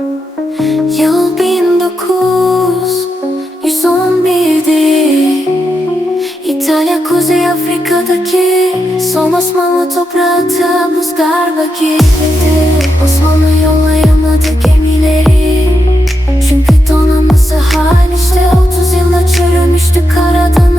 Yıl 1911'di İtalya Kuzey Afrika'daki Son Osmanlı toprağı Trablusgarp'a Osmanlı yollayamadı gemileri. Çünkü donanması Haliç'te 30 yılda çürümüştü Karadan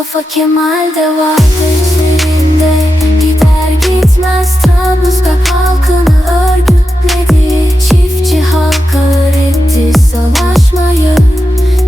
Mustafa Kemal de vardı içlerinde Gider gitmez Trablusgarp halkını örgütledi. Çiftçi halka öğretti savaşmayı.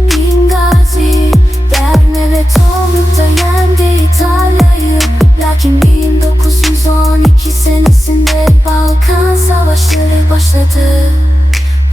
Bingazi, Derne ve Tomruk'ta yendi İtalya'yı. Lakin 1912 senesinde Balkan savaşları başladı.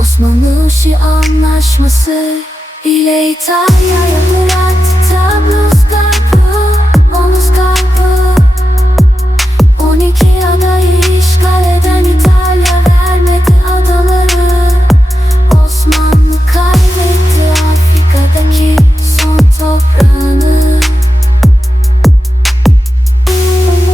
Osmanlı Şii anlaşması ile İtalya'ya